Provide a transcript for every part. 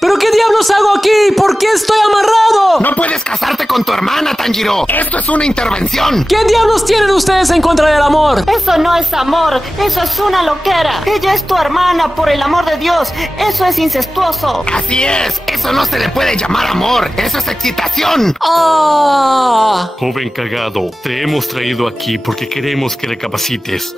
¿Pero qué diablos hago aquí? ¿Por qué estoy amarrado? No puedes casarte con tu hermana, Tanjiro. Esto es una intervención. ¿Qué diablos tienen ustedes en contra del amor? Eso no es amor, eso es una loquera. Ella es tu hermana, por el amor de Dios. Eso es incestuoso. Así es. Eso no se le puede llamar amor. Eso es excitación. ¡Ah! Joven cagado, te hemos traído aquí porque queremos que recapacites.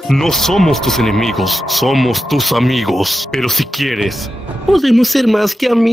No somos tus enemigos, somos tus amigos. Pero si quieres, podemos ser más que amigos.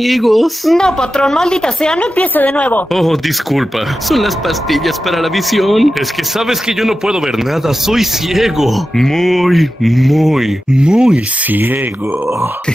No, patrón, maldita sea, no empiece de nuevo. Oh, disculpa, son las pastillas para la visión. Es que sabes que yo no puedo ver nada, soy ciego. Muy, muy, muy ciego.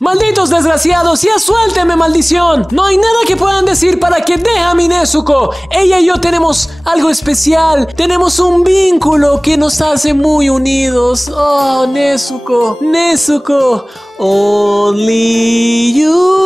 ¡Malditos desgraciados! ¡Ya suélteme, maldición! No hay nada que puedan decir para que deje a mi Nezuko. Ella y yo tenemos algo especial. Tenemos un vínculo que nos hace muy unidos. Oh, Nezuko, Nezuko. Only you.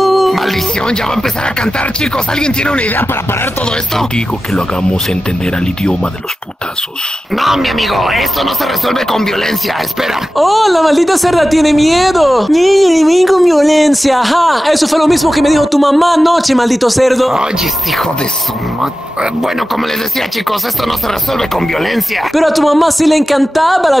Maldición, ya va a empezar a cantar, chicos. ¿Alguien tiene una idea para parar todo esto? Digo que lo hagamos entender al idioma de los putazos. No, mi amigo, esto no se resuelve con violencia. Espera. Oh, la maldita cerda tiene miedo. Ni ni con violencia. Ajá, eso fue lo mismo que me dijo tu mamá anoche, maldito cerdo. Oye, este hijo de su ma- Eh, Bueno, como les decía, chicos, esto no se resuelve con violencia. Pero a tu mamá sí le encantaba la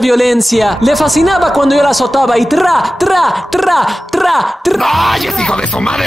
violencia. Le fascinaba cuando yo la azotaba y tra, tra, tra, tra, tra. ¡Ay, ese hijo de su madre!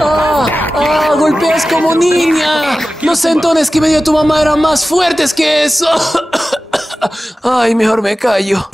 Ah, ah, golpeas como niña. Los sentones que me dio tu mamá eran más fuertes que eso. Ay, mejor me callo.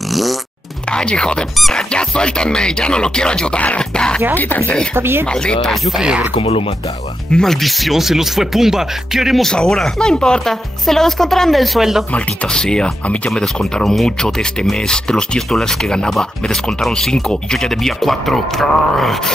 ¡Ay, hijo de... p- ¡Ya suéltenme! ¡Ya no lo quiero ayudar! ¡Ya! ¿Ya? ¡Quítense! Está bien. ¡Maldita Ah, yo quería ver cómo lo mataba. Maldición, se nos fue Pumba. ¿Qué haremos ahora? No importa, se lo descontarán del sueldo. Maldita sea, a mí ya me descontaron mucho de este mes. De los 10 dólares que ganaba, me descontaron 5 y yo ya debía 4.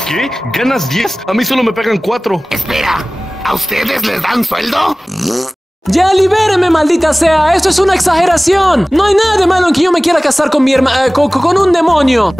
¿Qué? ¿Ganas 10? A mí solo me pagan 4. Espera, ¿a ustedes les dan sueldo? Ya libéreme, maldita sea. Esto es una exageración. No hay nada de malo en que yo me quiera casar con mi hermana, con, con un demonio.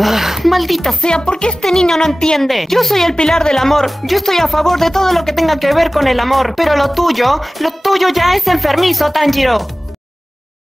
Maldita sea, ¿por qué este niño no entiende? Yo soy el pilar del amor. Yo estoy a favor de todo lo que tenga que ver con el amor. Pero lo tuyo, lo tuyo ya es enfermizo, Tanjiro.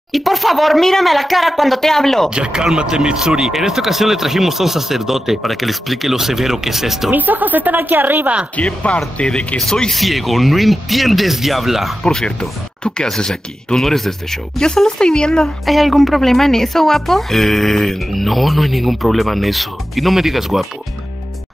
Y por favor, mírame a la cara cuando te hablo. Ya cálmate, Mitsuri. En esta ocasión le trajimos a un sacerdote para que le explique lo severo que es esto. Mis ojos están aquí arriba. ¿Qué parte de que soy ciego no entiendes, diabla? Por cierto, ¿tú qué haces aquí? Tú no eres de este show. Yo solo estoy viendo. ¿Hay algún problema en eso, guapo? Eh, no, no hay ningún problema en eso. Y no me digas guapo.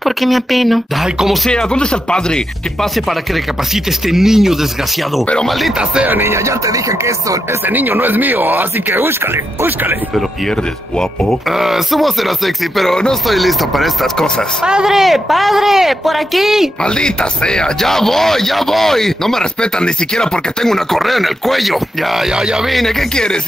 Porque me apeno. Ay, como sea, ¿dónde está el padre? Que pase para que recapacite este niño desgraciado. Pero maldita sea, niña, ya te dije que eso, ese niño no es mío, así que búscale, búscale. Pero pierdes, guapo. Ah, su voz era sexy, pero no estoy listo para estas cosas. Padre, padre, por aquí. Maldita sea, ya voy, ya voy. No me respetan ni siquiera porque tengo una correa en el cuello. Ya, ya, ya vine. ¿Qué quieres,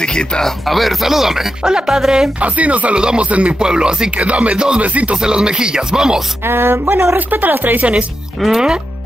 hijita? A ver, salúdame. Hola, padre. Así nos saludamos en mi pueblo, así que dame dos besitos en las mejillas. Vamos. Ah, bueno, respeto las tradiciones. Mm.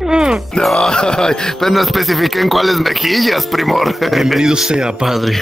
Mm. Ay, pero no especifiqué en cuáles mejillas, primor. Bienvenido sea, padre.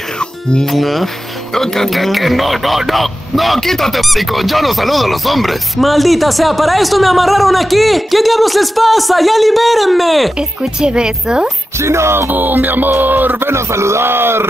¿Qué, qué, qué? No, no, no. No, quítate, pico. Yo no saludo a los hombres. Maldita sea, para esto me amarraron aquí. ¿Qué diablos les pasa? Ya libérenme. Escuché besos. Shinobu, mi amor, ven a saludar.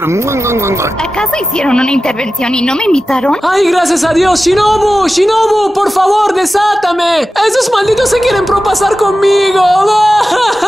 ¿Acaso hicieron una intervención y no me invitaron? Ay, gracias a Dios. Shinobu, Shinobu, por favor, desátame. Esos malditos se quieren propasar conmigo. Ay,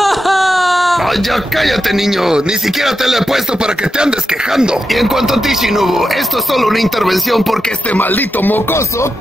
ya cállate, niño. Ni siquiera te la he puesto para que te andes quejando. Y en cuanto a ti, Shinobu, esto es solo una intervención porque este maldito mocoso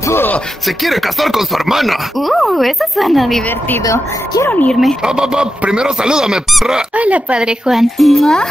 se quiere casar con su hermana. Uh, eso suena divertido. Quiero unirme. Ah, pa, pa, primero salúdame. Hola, padre Juan. ¿Mua?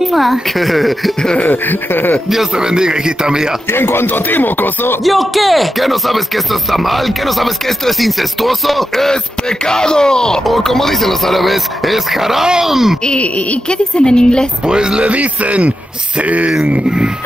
Dios te bendiga, hijita mía. Y en cuanto a ti, mocoso. ¿Yo qué? ¿Qué no sabes que esto está mal? ¿Qué no sabes que esto es incestuoso? ¡Es pecado! O como dicen los árabes, es haram. ¿Y, y qué dicen en inglés? Pues le dicen sin.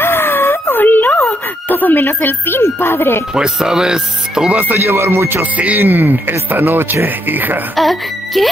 ¡Oh, no! Todo menos el sin, padre. Pues sabes, tú vas a llevar mucho sin esta noche, hija. Ah, ¿Qué?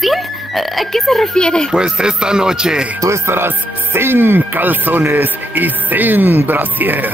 ¿Sin? ¿A qué se refiere? Pues esta noche tú estarás sin calzones y sin brasier.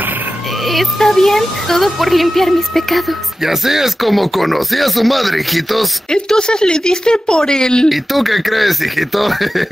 Está bien, todo por limpiar mis pecados. Y así es como conocí a su madre, hijitos. Entonces le diste por él. ¿Y tú qué crees, hijito?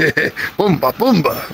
pumba, pumba.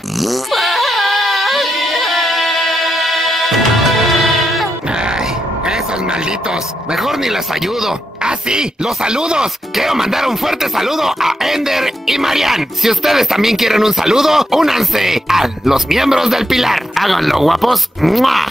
Malditos. Mejor ni les ayudo. Ah, sí, los saludos. Quiero mandar un fuerte saludo a Ender y Marian. Si ustedes también quieren un saludo, únanse a los miembros del Pilar. Háganlo, guapos. ¡Mua!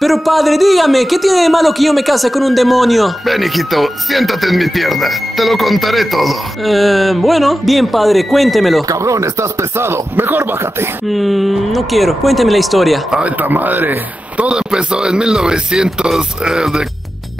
Pero padre, dígame, ¿qué tiene de malo que yo me case con un demonio? Ven, hijito, siéntate en mi pierna. Te lo contaré todo. Eh, bueno, bien padre, cuéntemelo. Cabrón, estás pesado. Mejor bájate. Mm, no quiero, cuénteme la historia. Ay, ta madre. Todo empezó en 1900 eh, de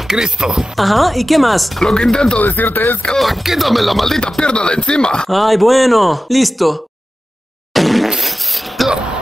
Cristo. Ajá, ¿y qué más? Lo que intento decirte es que oh, quítame la maldita pierna de encima. Ay, bueno, listo.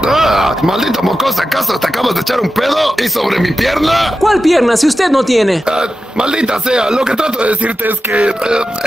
Ah, maldito mocoso, ¿acaso te acabas de echar un pedo? ¿Y sobre mi pierna? ¿Cuál pierna si usted no tiene? Ah, maldita sea, lo que trato de decirte es que eh,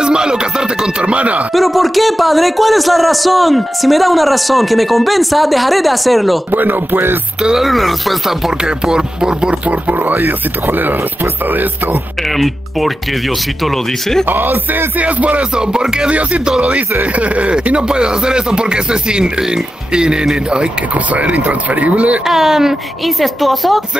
es malo casarte con tu hermana. ¿Pero por qué, padre? ¿Cuál es la razón? Si me da una razón que me convenza, dejaré de hacerlo. Bueno, pues te daré una respuesta porque por, por, por, por, por, ay, así te cuál es la respuesta de esto. Em, ¿Porque Diosito lo dice? Ah, sí, sí, es por eso, porque Diosito lo dice. y no puedes hacer eso porque eso es in, in, in, in- in- ay, qué cosa era intransferible. Um, ¿incestuoso? Sí,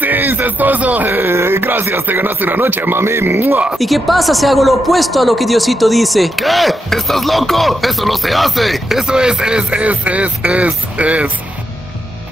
sí, incestuoso. Eh, gracias, te ganaste una noche, mami. ¡Mua! ¿Y qué pasa si hago lo opuesto a lo que Diosito dice? ¿Qué? ¿Estás loco? Eso no se hace. Eso es, es, es, es, es, es.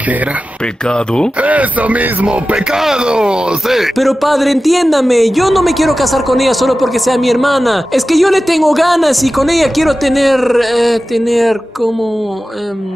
¿Qué era? ¿Pecado? Eso mismo, pecado. Sí. Pero padre, entiéndame, yo no me quiero casar con ella solo porque sea mi hermana. Es que yo le tengo ganas y con ella quiero tener... eh, tener como... em,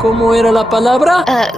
¿Cómo era la palabra? Ah,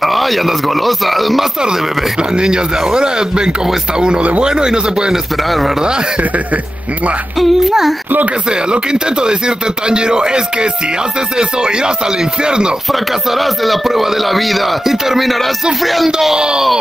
Ay, andas golosa. Más tarde, bebé. Las niñas de ahora ven cómo está uno de bueno y no se pueden esperar, ¿verdad? Mua. Mua. Lo que sea, lo que intento decirte, Tanjiro, es que si haces eso, irás al infierno, fracasarás en la prueba de la vida y terminarás sufriendo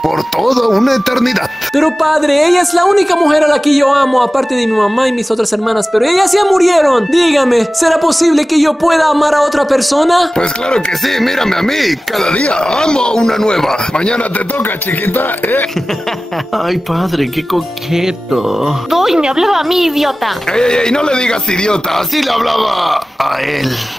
por toda una eternidad. Pero padre, ella es la única mujer a la que yo amo, aparte de mi mamá y mis otras hermanas, pero ellas ya murieron. Dígame, ¿será posible que yo pueda amar a otra persona? Pues claro que sí, mírame a mí, cada día amo a una nueva. Mañana te toca, chiquita, ¿eh? Ay, padre, qué coqueto. Uy, me hablaba a mí, idiota. Ey, ey, ey, no le digas idiota, así le hablaba a él.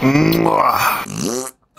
Mua.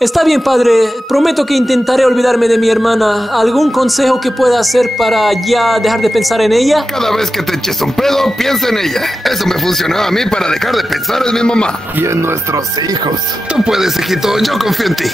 Está bien, padre, prometo que intentaré olvidarme de mi hermana. ¿Algún consejo que pueda hacer para ya dejar de pensar en ella? Cada vez que te eches un pedo, piensa en ella. Eso me funcionaba a mí para dejar de pensar en mi mamá y en nuestros hijos. Tú puedes, hijito, yo confío en ti.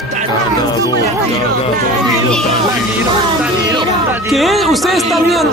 ¿Qué? ¿Ustedes también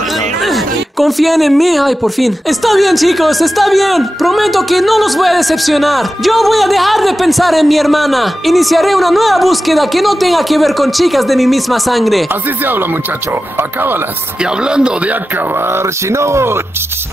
confían en mí? Ay, por fin. Está bien, chicos, está bien. Prometo que no los voy a decepcionar. Yo voy a dejar de pensar en mi hermana. Iniciaré una nueva búsqueda que no tenga que ver con chicas de mi misma sangre. Así se habla, muchacho. Acábalas. Y hablando de acabar, Shinobu,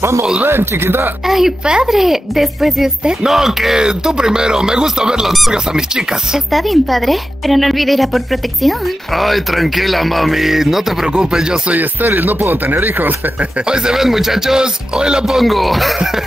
vamos, ven, chiquita. Ay, padre, después de usted. No, que tú primero. Me gusta ver las nalgas a mis chicas. Está bien, padre, pero no olvide ir a por protección. Ay, tranquila, mami. No te preocupes, yo soy estéril, no puedo tener hijos. Hoy se ven, muchachos. Hoy la pongo.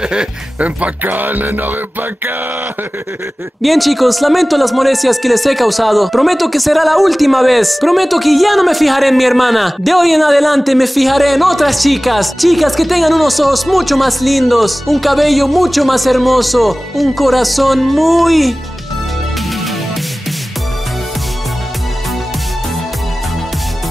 ven pa' acá, nena, ven pa' acá. Bien, chicos, lamento las molestias que les he causado. Prometo que será la última vez. Prometo que ya no me fijaré en mi hermana. De hoy en adelante me fijaré en otras chicas. Chicas que tengan unos ojos mucho más lindos, un cabello mucho más hermoso, un corazón muy...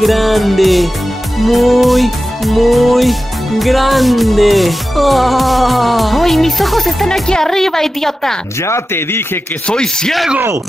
Grande, muy, muy grande. Ah. Uy, mis ojos están aquí arriba, idiota. Ya te dije que soy ciego.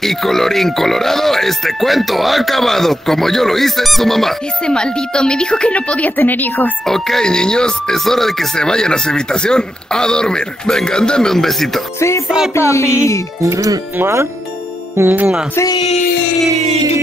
Y colorín colorado, este cuento ha acabado, como yo lo hice su mamá. Ese maldito me dijo que no podía tener hijos. Ok, niños, es hora de que se vayan a su habitación a dormir. Vengan, denme un besito. Sí, papi. Sí.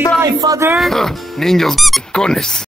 Goodbye, father. Ah, niños cones.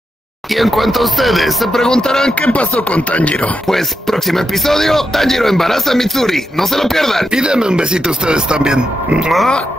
Y en cuanto a ustedes, se preguntarán qué pasó con Tanjiro. Pues, próximo episodio, Tanjiro embaraza a Mitsuri. No se lo pierdan. Y denme un besito ustedes también. ¡Mua!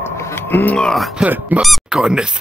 ¡Mua! Cones.